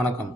வணக்கம்.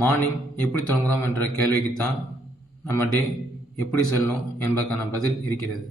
மார்னிங் எப்படி தொடங்குகிறோம் என்ற கேள்விக்குத்தான் நம்ம டே எப்படி செல்லும் என்பதற்கான பதில் இருக்கிறது.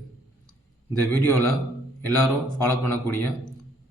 இந்த வீடியோவில் எல்லாரும் ஃபாலோ பண்ணக்கூடிய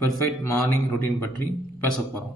பெர்ஃபெக்ட் மார்னிங் ரொட்டீன் பற்றி பேச போகிறோம்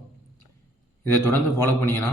இதை தொடர்ந்து ஃபாலோ பண்ணிங்கன்னா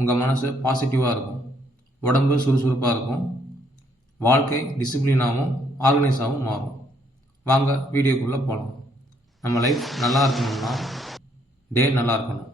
உங்கள் மனசு பாசிட்டிவாக இருக்கும். உடம்பு சுறுசுறுப்பாக இருக்கும். வாழ்க்கை டிசிப்ளினாகவும் ஆர்கனைஸாகவும் மாறும். வாங்க வீடியோக்குள்ளே போகலாம் நம்ம லைஃப் நல்லா இருக்கணும்னா டே நல்லா இருக்கணும்.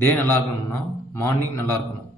டே நல்லா இருக்கணும்னா மார்னிங் நல்லா இருக்கணும்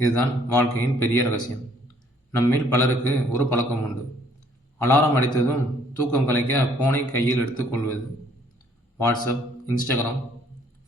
இதுதான் வாழ்க்கையின் பெரிய ரகசியம். நம்மில் பலருக்கு ஒரு பழக்கம் உண்டு. அலாரம் அடித்ததும் தூக்கம் கலைக்க ஃபோனை கையில் எடுத்துக்கொள்வது வாட்ஸ்அப் இன்ஸ்டாகிராம்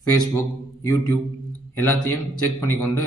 ஃபேஸ்புக் யூடியூப் எல்லாத்தையும் செக் பண்ணி கொண்டு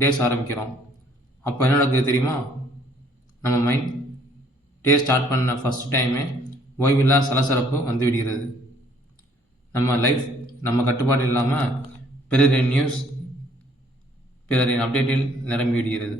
டேஸ் ஆரம்பிக்கிறோம். அப்போ என்ன நடக்குது தெரியுமா? நம்ம மைண்ட் டே ஸ்டார்ட் பண்ண ஃபஸ்ட் டைமே ஓய்வில்லா சலசலப்பு வந்துவிடுகிறது. நம்ம லைஃப் நம்ம கட்டுப்பாடு இல்லாமல் பிறரின் நியூஸ் பிறரின் அப்டேட்டில் நிரம்பிவிடுகிறது.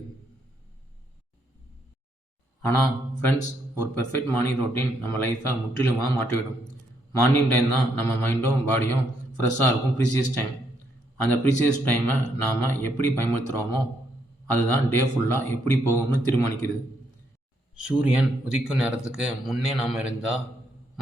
ஆனால் ஃப்ரெண்ட்ஸ் ஒரு பெர்ஃபெக்ட் மார்னிங் ரொட்டீன் நம்ம லைஃப்பை முற்றிலுமாக மாற்றிவிடும். மார்னிங் டைம் தான் நம்ம மைண்டும் பாடியும் ஃப்ரெஷ்ஷாக இருக்கும் ப்ரீசியஸ் டைம் அந்த ப்ரீசியஸ் டைமை நாம் எப்படி பயன்படுத்துகிறோமோ அதுதான் டே ஃபுல்லாக எப்படி போகும்னு தீர்மானிக்கிறது. சூரியன் உதிக்கும் நேரத்துக்கு முன்னே நாம் இருந்தால்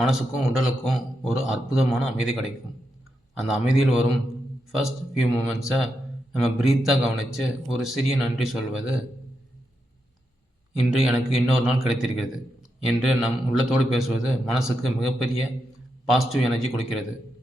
மனசுக்கும் உடலுக்கும் ஒரு அற்புதமான அமைதி கிடைக்கும். அந்த அமைதியில் வரும் ஃபஸ்ட் ஃபியூ மூமெண்ட்ஸை நம்ம ப்ரீத்தாக கவனித்து ஒரு சிறிய நன்றி சொல்வது. இன்று எனக்கு இன்னொரு நாள் கிடைத்திருக்கிறது. என்று நம் உள்ளத்தோடு பேசுவது மனசுக்கு மிகப்பெரிய பாசிட்டிவ் எனர்ஜி கொடுக்கிறது.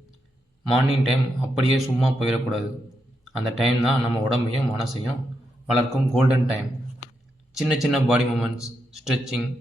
மார்னிங் டைம் அப்படியே சும்மா போயிடக்கூடாது. அந்த டைம் தான் நம்ம உடம்பையும் மனசையும் வளர்க்கும் கோல்டன் டைம் சின்ன சின்ன பாடி மூமெண்ட்ஸ் ஸ்ட்ரெச்சிங்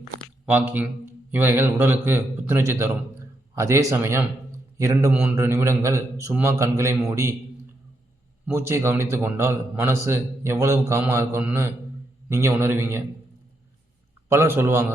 வாக்கிங் இவைகள் உடலுக்கு புத்துணர்ச்சி தரும். அதே சமயம் இரண்டு மூன்று நிமிடங்கள் சும்மா கண்களை மூடி மூச்சை கவனித்து கொண்டால் மனசு எவ்வளவு காமாக இருக்கும்னு நீங்கள் உணருவீங்க. பலர் சொல்லுவாங்க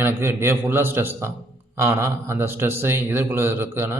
எனக்கு டே ஃபுல்லாக ஸ்ட்ரெஸ் தான். ஆனால் அந்த ஸ்ட்ரெஸ்ஸை எதிர்கொள்வதற்கான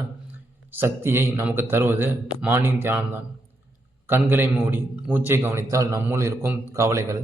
சக்தியை நமக்கு தருவது மார்னிங் தியானம்தான். கண்களை மூடி மூச்சை கவனித்தால் நம்முள் இருக்கும் கவலைகள்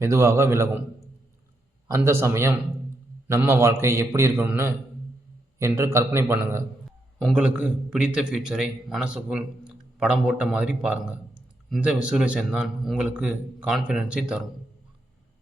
மெதுவாக விலகும். அந்த சமயம் நம்ம வாழ்க்கை எப்படி இருக்கணும்னு என்று கற்பனை பண்ணுங்கள் உங்களுக்கு பிடித்த ஃப்யூச்சரை மனசுக்குள் படம் போட்ட மாதிரி பாருங்கள் இந்த விசுவலேஷன் தான் உங்களுக்கு கான்ஃபிடென்ஸை தரும்.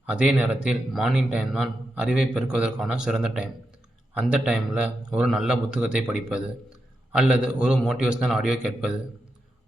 அதே நேரத்தில் மார்னிங் டைம் தான் அறிவை பெருக்குவதற்கான சிறந்த டைம் அந்த டைமில் ஒரு நல்ல புத்தகத்தை படிப்பது அல்லது ஒரு மோட்டிவேஷ்னல் ஆடியோ கேட்பது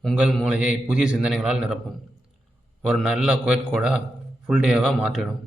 உங்கள் மூளையை புதிய சிந்தனைகளால் நிரப்பும். ஒரு நல்ல கோயட் கூட ஃபுல் டேவாக மாற்றிடும்.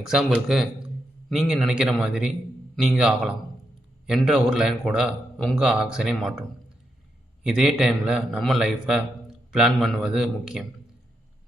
எக்ஸாம்பிளுக்கு நீங்கள் நினைக்கிற மாதிரி நீங்கள் ஆகலாம் என்ற ஒரு லைன் கூட உங்கள் ஆக்ஷனை மாற்றும். இதே டைமில் நம்ம லைஃப்பை பிளான் பண்ணுவது முக்கியம்.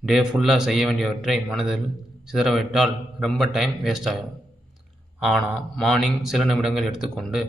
டே ஃபுல்லாக செய்ய வேண்டியவற்றை மனதில் சிதறவிட்டால் ரொம்ப டைம் வேஸ்ட் ஆகும் ஆனால் மார்னிங் சில நிமிடங்கள் எடுத்துக்கொண்டு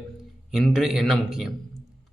இன்று என்ன முக்கியம்?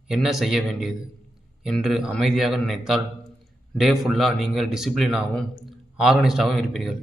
என்ன செய்ய வேண்டியது? என்று அமைதியாக நினைத்தால் டே ஃபுல்லாக நீங்கள் டிசிப்ளினாகவும் ஆர்கனைஸ்டாகவும் இருப்பீர்கள்.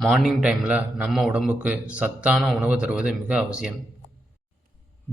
மார்னிங் டைமில் நம்ம உடம்புக்கு சத்தான உணவு தருவது மிக அவசியம்.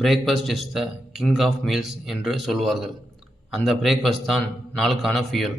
Breakfast is the king of meals என்று சொல்லுவார்கள். அந்த பிரேக்ஃபாஸ்ட் தான் நாளுக்கான ஃபியூல்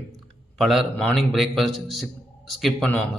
பலர் மார்னிங் பிரேக்ஃபாஸ்ட் ஸ்கிப் ஸ்கிப் பண்ணுவாங்க.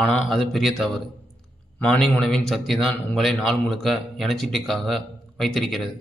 ஆனால் அது பெரிய தவறு. மார்னிங் உணவின் சக்தி தான் உங்களை நாள் முழுக்க எனர்ஜெட்டிக்காக வைத்திருக்கிறது.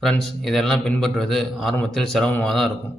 ஃப்ரெண்ட்ஸ் இதெல்லாம் பின்பற்றுவது ஆரம்பத்தில் சிரமமாக தான் இருக்கும்.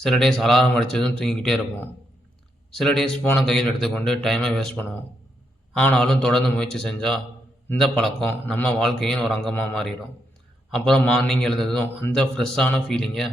சில டேஸ் அலாரம் அடித்ததும் தூங்கிக்கிட்டே இருப்போம். சில டேஸ் ஃபோனை கையில் எடுத்துக்கொண்டு டைமை வேஸ்ட் பண்ணுவோம். ஆனாலும் தொடர்ந்து முயற்சி செஞ்சால் இந்த பழக்கம் நம்ம வாழ்க்கையின் ஒரு அங்கமாக மாறிடும். அப்புறம் மார்னிங் எழுந்ததும் அந்த ஃப்ரெஷ்ஷான ஃபீலிங்கை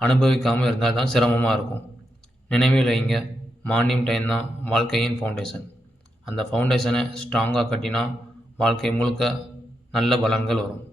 அனுபவிக்காமல் இருந்தால் தான் சிரமமாக இருக்கும். நினைவில் வைங்க மார்னிங் டைம் தான் வாழ்க்கையின் ஃபவுண்டேஷன் அந்த ஃபவுண்டேஷனை ஸ்ட்ராங்காக கட்டினா வாழ்க்கை முழுக்க நல்ல பலன்கள் வரும்.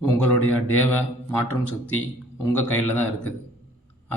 உங்களுடைய டேவை மாற்றும் சக்தி உங்கள் கையில் தான் இருக்குது.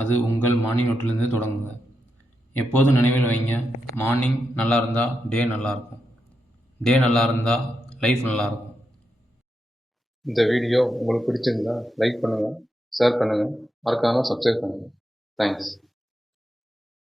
அது உங்கள் மார்னிங் ரொட்டிலேருந்து தொடங்குங்க. எப்போதும் நினைவில் வைங்க மார்னிங் நல்லா இருந்தால் டே நல்லாயிருக்கும் டே நல்லா இருந்தால் லைஃப் நல்லாயிருக்கும் இந்த வீடியோ உங்களுக்கு பிடிச்சிருந்தா லைக் பண்ணுங்கள் ஷேர் பண்ணுங்கள் மறக்காமல் சப்ஸ்கிரைப் பண்ணுங்கள் தேங்க்ஸ்